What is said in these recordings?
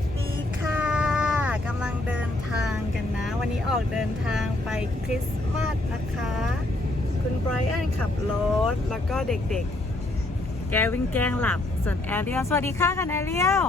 วัสดีค่ะกำลังเดินทางกันนะ วันนี้ออกเดินทางไปคริสต์มาสนะคะ คุณไบรอันขับรถ แล้วก็เด็กๆ แกวินแกล้งหลับ ส่วนแอเรียลสวัสดีค่ะกันแอเรียล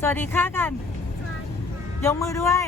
สวัสดีค่ะกัน ยกมือด้วย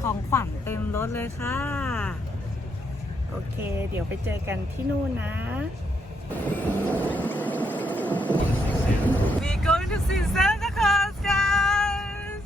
ของขวัญเต็มรถเลยค่ะ โอเค เดี๋ยวไปเจอกันที่นู่นนะ We're going to see Santa Claus, guys!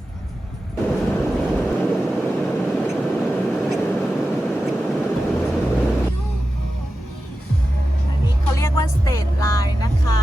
อันนี้เขาเรียกว่า State Line นะคะ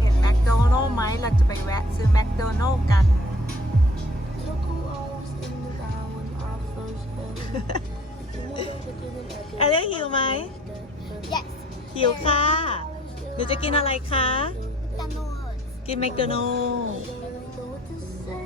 เห็นแมคโดนัลล์ไหม เราจะไปแวะซื้อแมคโดนัลล์กัน Look who I was in the guy when I first met. เอเลียหิวไหม yes. หิวค่ะ หนูจะกินอะไรคะ McDonald's. กินแมคโดนัลล์ Don't know what to say.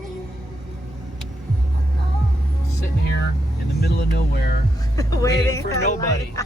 sitting here in the middle of nowhere, Waiting waiting for for nobody.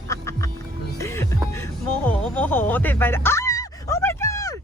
โมโห โมโห ติดไฟแดงอ้า Oh my god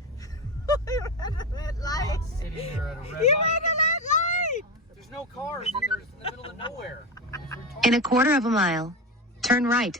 He ran a red light sitting here at a red He light. ran a red light There's no cars, and there's in the middle of nowhere. In a quarter of a mile, turn right.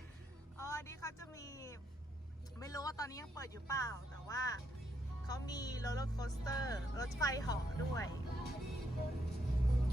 ถไฟเหาะด้วย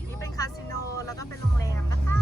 นี่เป็นคาสิโนแล้วก็เป็นโรงแรมนะคะ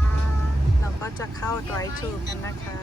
เราก็จะเข้า drive thru กันนะคะ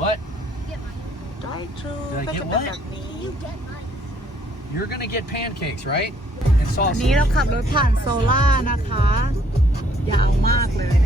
What? drive thru Did I ก็ get จะเป็น what? แบบนี้ You're gonna get pancakes, right? And อันนี้ sausage. เราขับรถผ่านโซล่านะคะ ยาวมากเลย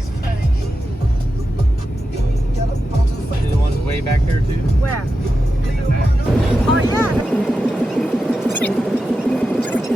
The ones way back there too. Where? Oh yeah. Hey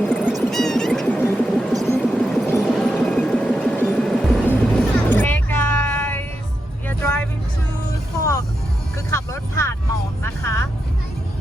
guys, you're driving to fog คือขับรถผ่านหมอกนะคะ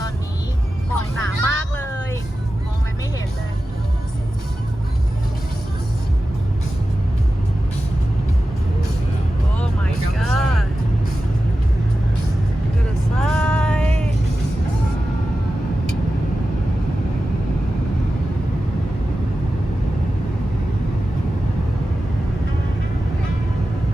ตอนนี้หมอกหนามากเลย มองอะไรไม่เห็นเลย Oh my god.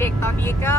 ด็กๆ ตอนนี้ก็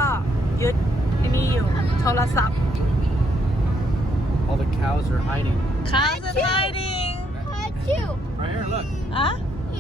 ยึดไอ้นี่อยู่ โทรศัพท์ All the cows are hiding. Cows are hiding That's you. Right here, look. อ่ะ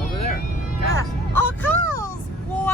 Over there. อ่ะ อ๋อ cows วัว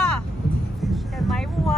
เห็นไหมวัว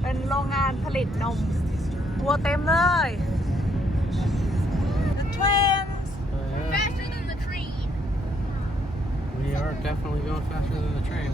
เป็นโรงงานผลิตนม วัวเต็มเลย The twins Oh, yeah. Faster than the train. We are definitely going faster than the train.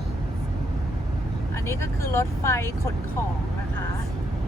นี้ก็คือรถไฟขนของนะคะ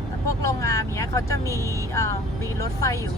แล้วพวกโรงงานเนี้ยเขาจะมีเอ่อมีรถไฟอยู่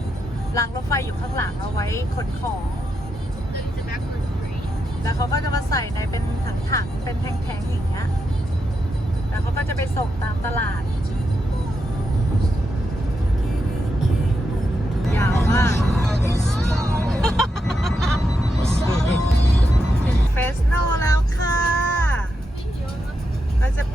รางรถไฟอยู่ข้างหลังเอาไว้ขนของ แล้วเขาก็จะมาใส่ในเป็นถังๆเป็นแทงๆอย่างเงี้ย แล้วเขาก็จะไปส่งตามตลาด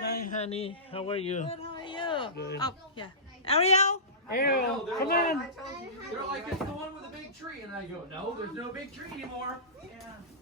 Hi. Hi, honey. How are you? Good, how are you? Good. Oh, yeah. Ariel? Ariel, come on. They're like, it's the one with the big tree. And I go, no, there's no big tree anymore. Yeah.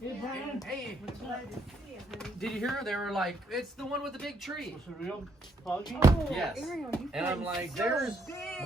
Hey, Brian. Hey, did you hear? They were like, it's the one with the big tree. It's a real foggy. Yes. And I'm like, there's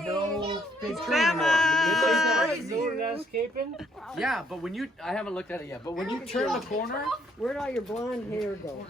no big tree Grandma. anymore. This is No landscaping. Yeah, but when you, I haven't looked at it yet, but when you turn the corner, Where'd all your blonde hair go?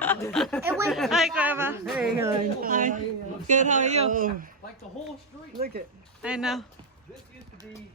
It went. Hi, grandma. Hey, hon. Hi. Good, how are you? like the whole street. Look at. I know. This used to be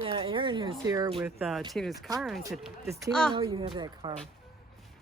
Yeah, Aaron was here with uh, Tina's car, and I said, "Does Tina Ah. know you have that car?"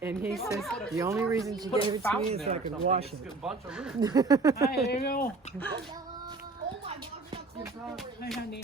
And he says the only reason she Put a gave it to me fountain is so there I or could something. wash It's it. a bunch of room. Hi, there you go. Hi, honey.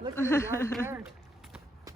Look at the dark hair.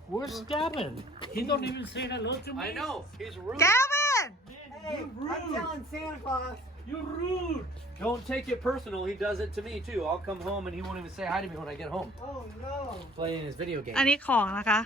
Where's Gavin? He don't even say hello to me. I know. He's rude. Gavin Hey, I'm telling Santa Claus. You're rude. Don't take it personal. He does it to me too. I'll come home and he won't even say hi to me when I get home. Oh no. Playing his video game. อันนี้ของนะคะ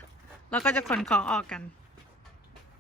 แล้วก็จะขนของออกกัน Hey,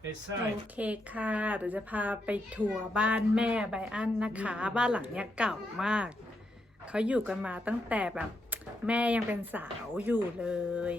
โอ sorry. เคค่ะเดี๋ยวจะพาไปทัวร์บ้านแม่ไบอันนะคะ บ้านหลังเนี้ยเก่ามาก เขาอยู่กันมาตั้งแต่แบบแม่ยังเป็นสาวอยู่เลย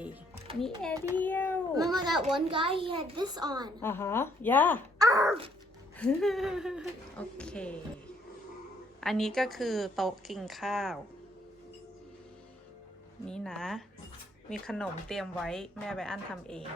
นี่เอเดียล Mama, that one guy, he had this on. อ่าฮะย่าโอเค อันนี้ก็คือโต๊ะกินข้าว นี่นะ มีขนมเตรียมไว้แม่ไบอันทำเอง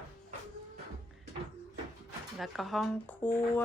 แล้วก็ห้องครัว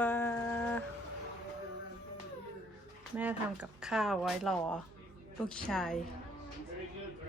แม่ทำกับข้าวไว้รอ ลูกชาย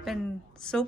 เป็นซุป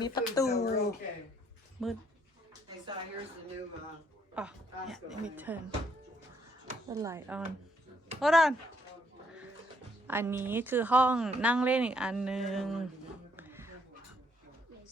มีประตู มืดอ๋อ yeah let me turn the light on hold on อันนี้คือห้องนั่งเล่นอีกอันหนึ่ง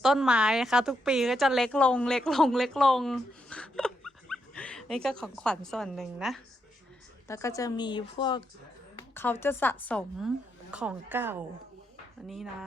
ต้นไม้นะคะ ทุกปีก็จะเล็กลง เล็กลง เล็กลง นี่ก็ของขวัญส่วนหนึ่งนะ แล้วก็จะมีพวกเขาจะสะสมของเก่า อันนี้นะ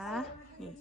นี่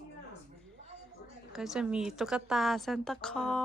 ก็จะมีตุ๊กตาซานตาคลอ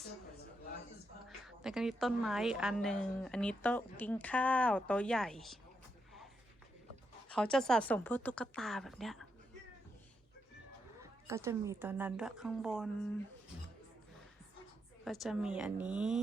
สแล้วก็นี่ต้นไม้อีกอันหนึ่ง อันนี้โต๊ะกินข้าวโต๊ะใหญ่ เขาจะสะสมพวกตุ๊กตาแบบเนี้ย ก็จะมีตัวนั้นด้วยข้างบน ก็จะมีอันนี้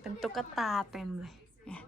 เป็นตุ๊กตาเต็มเลยเนี่ย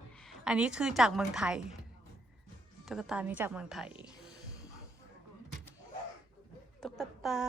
อันนี้คือจากเมืองไทย ตุ๊กตานี้จากเมืองไทย ตุ๊กตา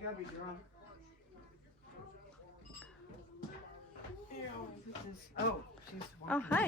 You gotta be drunk. Oh, she's อ้าวให้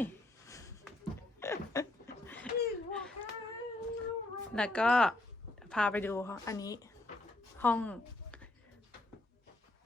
แล้วก็พาไปดูห้องอันนี้ห้อง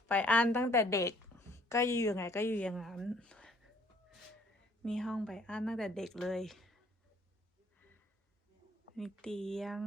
ไปอ่านตั้งแต่เด็ก ก็อยู่ยังไงก็อยู่อย่างนั้น นี่ห้องไปอ่านตั้งแต่เด็กเลย มีเตียง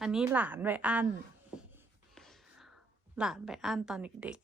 อันนี้หลานไปอ่านหลานไปอ่านตอนเด็ก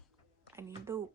ๆ อันนี้ลูก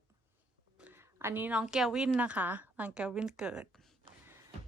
อันนี้น้องแกวินนะคะน้องแกวินเกิด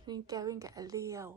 นี่แกวินกับแอลเลียว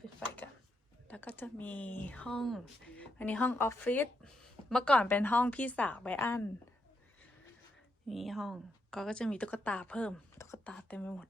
ปิดไฟกันแล้วก็จะมีห้อง อันนี้ห้องออฟฟิศ เมื่อก่อนเป็นห้องพี่สาวไบอัน นี่ห้องก็ก็จะมีตุ๊กตาเพิ่ม ตุ๊กตาเต็มไปหมด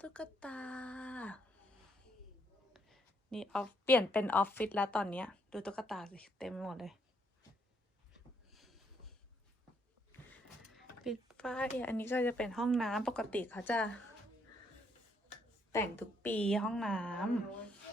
ตุ๊กตา นี่ออฟเปลี่ยนเป็นออฟฟิศแล้วตอนเนี้ย ดูตุ๊กตาสิเต็มไปหมดเลย ปิดไฟอันนี้ก็จะเป็นห้องน้ำปกติเขาจะ แต่งทุกปีห้องน้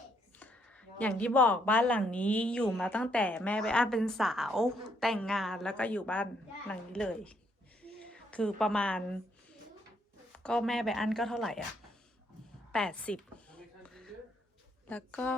ำอย่างที่บอกบ้านหลังนี้อยู่มาตั้งแต่แม่ไปอ้าเป็นสาวแต่งงานแล้วก็อยู่บ้านหลังนี้เลย คือประมาณ ก็แม่ไปอันก็เท่าไหร่อะแปดสิบ แล้วก็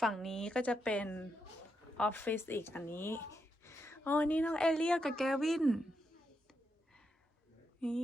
ฝั่งนี้ก็จะเป็นออฟฟิศอีกอันนี้ อ๋อ นี่น้องเอเลียกับแกวิน นี่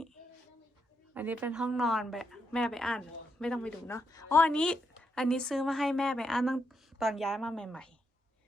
อันนี้เป็นห้องนอนแบบแม่ไปอ่าน ไม่ต้องไปดูเนาะ อ๋อ อันนี้ อันนี้ซื้อมาให้แม่ไปอ่านตั้งตอนย้ายมาใหม่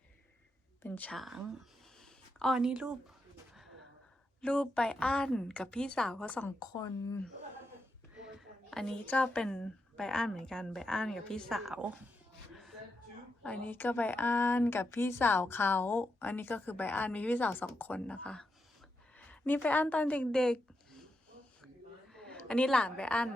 ๆ เป็นช้าง อ๋อนนี้รูป รูปไปอ่านกับพี่สาวเขาสองคน อันนี้ก็เป็น ไปอ่านเหมือนกันไปอ่านกับพี่สาว อันนี้ก็ไปอ่านกับพี่สาวเขา อันนี้ก็คือไปอ่านมีพี่สาวสองคนนะคะ นี่ไปอ่านตอนเด็กๆ อันนี้หลานไปอ่าน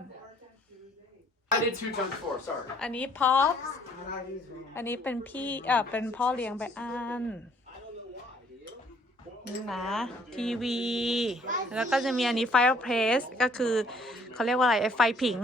I did two times four. Sorry. อันนี้พอปอันนี้เป็นพี่เอ่อเป็นพ่อเลี้ยงไปอ่าน นี่นะ ทีวี แล้วก็จะมีอันนี้ fireplace ก็คือเขาเรียกว่าอะไรไฟผิง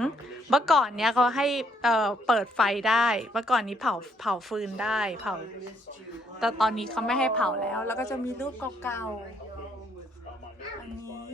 เมื่อก่อนเนี้ยเขาให้เอ่อเปิดไฟได้ เมื่อก่อนนี้เผาเผาฟืนได้เผา แต่ตอนนี้เขาไม่ให้เผาแล้ว แล้วก็จะมีรูปเก่าๆ อันนี้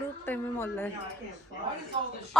รูปเต็มไปหมดเลย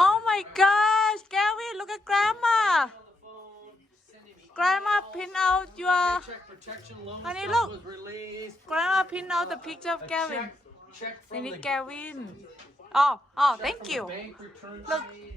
Oh my gosh Gavin look at grandma grandma pin out your check protection loan Honey, stuff look. was released? grandma pin out the picture of A Gavin check, check อัน from นี้ the, แกวินอ๋ออ๋อ check thank from the you bank return Look. sheet.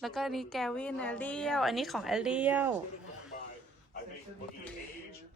แล้วก็อันนี้แกวินแอลเลียว อันนี้ของแอลเลียว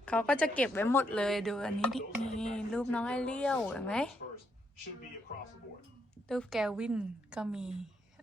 เขาก็จะเก็บไว้หมดเลยดูอันนี้ดินี่รูปน้องแอลเลียวเห็นไหมรูปแกวินก็มี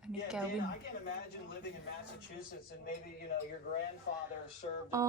อันนี้แกวิน I can imagine living in Massachusetts and maybe, you know, your grandfather served อ๋อ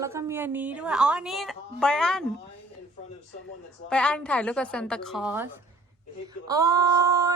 แล้วก็มีอันนี้ด้วย อ๋อ อันนี้ไบรอัน line in front of someone that's ไบรอันถ่ายรูปกับซานตาคลอสโอ้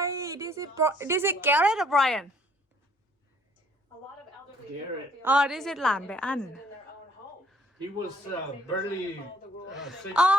ย this is Bri- this is Garrett or Brian Garrett. อ๋อ this is หลานไบรอัน He was uh, barely uh, six, อ๋อ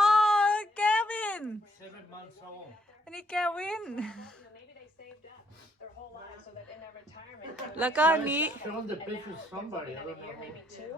แกวิน seven months old. อันนี้ แล้วก็อันนี้ Showing the picture to somebody. I don't know. maybe two,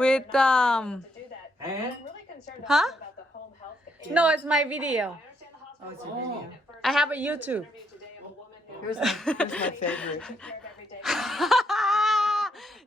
with um to do that. And I'm really concerned Huh? also about the home health care. no it's my video I understand the hospital Oh, it's a video. I have a YouTube interview today of a woman who Here's my, here's my favorite. took care of every day.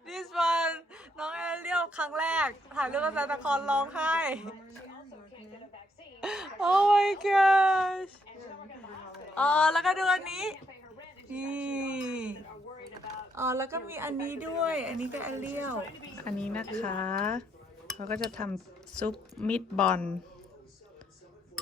this one น้องแอลเลียวครั้งแรก ถ่ายรูปกับซานตาคลอสร้องไห้ She also can't get a vaccine. oh my gosh And she's not working at the hospital. อ๋อแล้วก็ดูอันนี้ นี่ are worried about อ๋อแล้วก็มีอันนี้ด้วย อันนี้ก็แอลเลียว อันนี้นะคะเขาก็จะทำซุปมิตบอล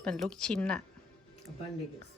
เป็นลูกชิ้นอะ Abundance.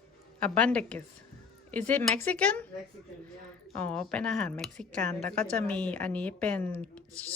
abundance is it Mexican Mexican, yeah. อ๋อ เป็นอาหารเม็กซิกัน แล้วก็จะมีอันนี้เป็น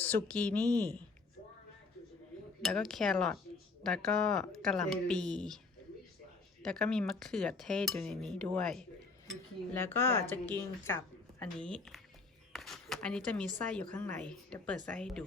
ซูกินี่ แล้วก็แครอท แล้วก็กระหล่ำปี แล้วก็มีมะเขือเทศอยู่ในนี้ด้วย แล้วก็จะกินกับอันนี้ อันนี้จะมีไส้อยู่ข้างใน เดี๋ยวเปิดไส้ให้ดู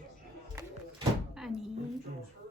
อันนี้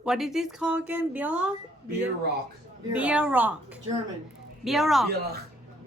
What is this called again beer Beer rock. beer rock German. beer rock Yeah.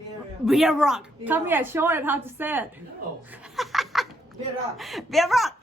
Yeah. beer rock come here show it how to say it No. Get up. beer rock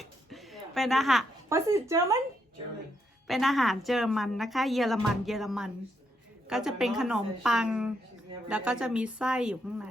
เป็นอาหาร What's it German German. เป็นอาหารเยอรมันนะคะ เยอรมัน เยอรมัน ก็จะเป็นขนมปัง แล้วก็จะมีไส้อยู่ข้างใน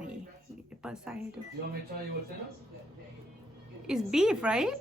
เปิดไส้ให้ดู You want me to tell you what's in it? It's beef right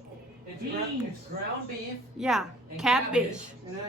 It's, ground, it's ground beef. yeah cabbage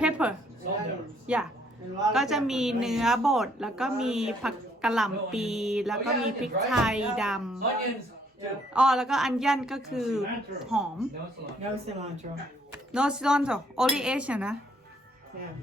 pepper Salt and pepper. yeah And a lot ก็ of จะมีเนื้อบดแล้วก็มีผักกะหล่ำปี แล้วก็มีพริกไทยด Onions. too. ำอ๋อแล้วก็อันยันก็คือหอม No cilantro. no cilantro. no cilantro only Asian นะ Yeah.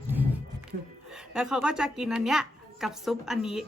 แล้วเขาก็จะกินอันเนี้ย กับซุปอันนี้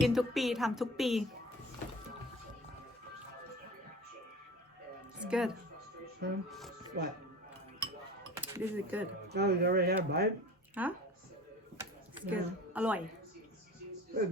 กินทุกปีทำทุกปี It's good Hmm? What? this is good Oh, you already had a bite? ฮะ It's good อร่อย Good.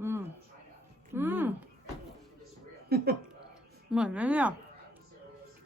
อืม อืม เหมือนนะเนี่ย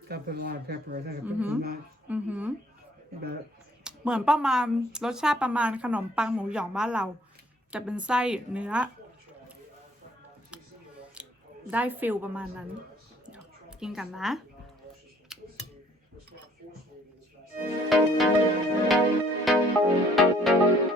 Got to put a lot of pepper. I think I put Mhm. too much. อือหือ But เหมือนประมาณรสชาติประมาณขนมปังหมูหยองบ้านเรา จะเป็นไส้เนื้อ ได้ฟิลประมาณนั้น กินกันนะ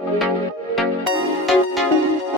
Thank